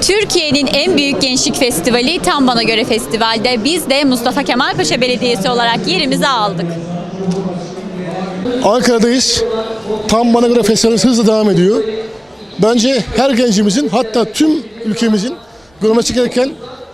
Türkiye'nin en büyük gençlik festivali Tam Bana Göre Festival'de biz de Mustafa Kemal Paşa Belediyesi olarak yerimizi aldık. Ankara'dayız. Tam bana göre festivalimiz hızla devam ediyor. Bence her gencimizin hatta tüm ülkemizin görmesi gereken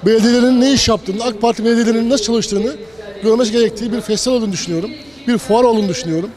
belediyelerin ne iş yaptığını, AK Parti belediyelerinin nasıl çalıştığını görmesi gerektiği bir festival olduğunu düşünüyorum. Bir fuar olduğunu düşünüyorum.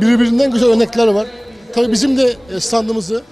Birbirinden güzel örnekler var. Tabii bizim de e, standımızı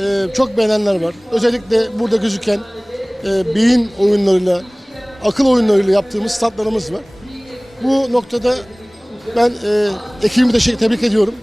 e, çok beğenenler var. Özellikle burada gözüken e, beyin oyunlarıyla, akıl oyunlarıyla yaptığımız standlarımız var. Bu noktada ben e, ekibimi de şey, tebrik ediyorum.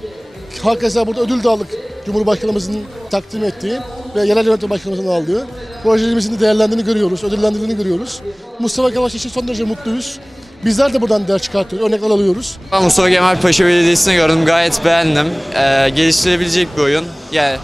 Hakeza burada ödül de aldık. Cumhurbaşkanımızın takdim ettiği ve yerel yönetim başkanımızın aldığı. Projelerimizin de değerlendiğini görüyoruz, ödüllendirildiğini görüyoruz. Mustafa Kemal için son derece mutluyuz. Bizler de buradan ders çıkartıyoruz, örnekler alıyoruz. Ben Mustafa Kemal Paşa Belediyesi'ni gördüm. Gayet beğendim. Ee, geliştirebilecek bir oyun. Yani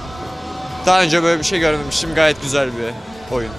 daha önce böyle bir şey görmemiştim. Gayet güzel bir oyun.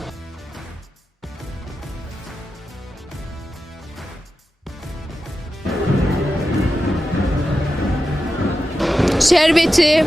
Şerbeti,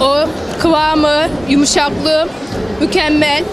o kıvamı, yumuşaklığı mükemmel.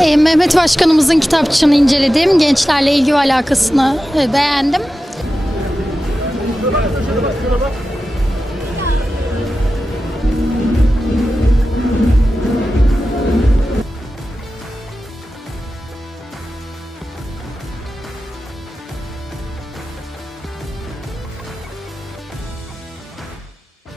E, Mehmet Başkanımızın kitapçığını inceledim. Gençlerle ilgi ve alakasını e, beğendim.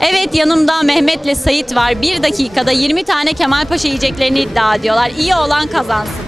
Evet yanımda Mehmet'le Sait var. Bir dakikada 20 tane Kemal Paşa yiyeceklerini iddia ediyorlar. İyi olan kazansın.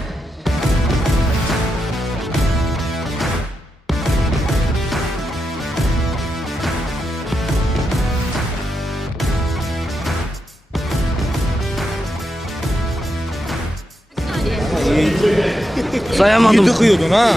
Sayamadım. Yıtık yiyordun ha.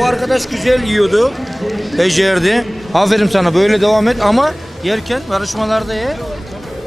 O arkadaş güzel yiyordu. Becerdi. Aferin sana böyle devam et ama yerken yarışmalarda ye.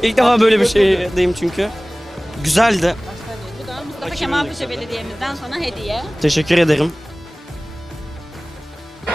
İlk defa böyle bir şeydeyim çünkü. Güzeldi. Bu da Mustafa Kemal Paşa Belediye'mizden sana hediye. Teşekkür ederim.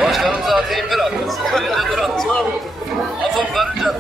Başkanımıza atayım bir at. Elinde dur at. Atom karınca.